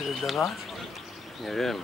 tyle dawać? Nie wiem.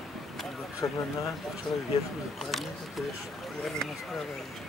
Bo przeglądałem to wczoraj wieczór dokładnie, to też ładna sprawa jest.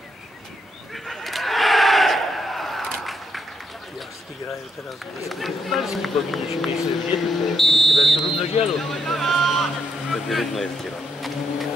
Piastki grają teraz w Polski, powinni się mieć sobie bez równodzielu. Wtedy równo jest kierowca.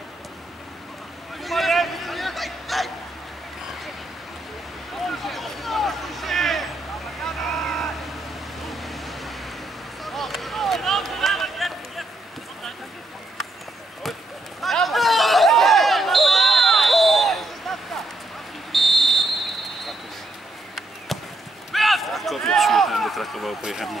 Pojechałem na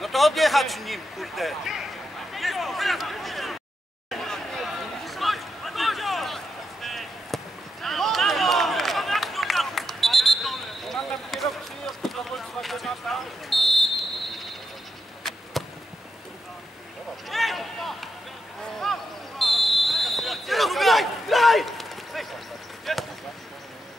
No to odjechać nim, kurde.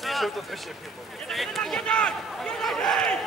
Slyšel to všechny. Jednak, jednak! Jednak, hej!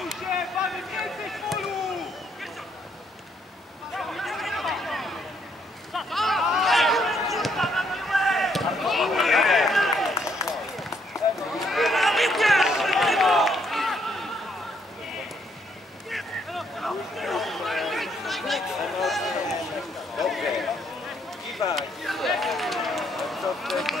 Okay.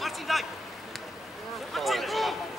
Marcin, daj! Marcin,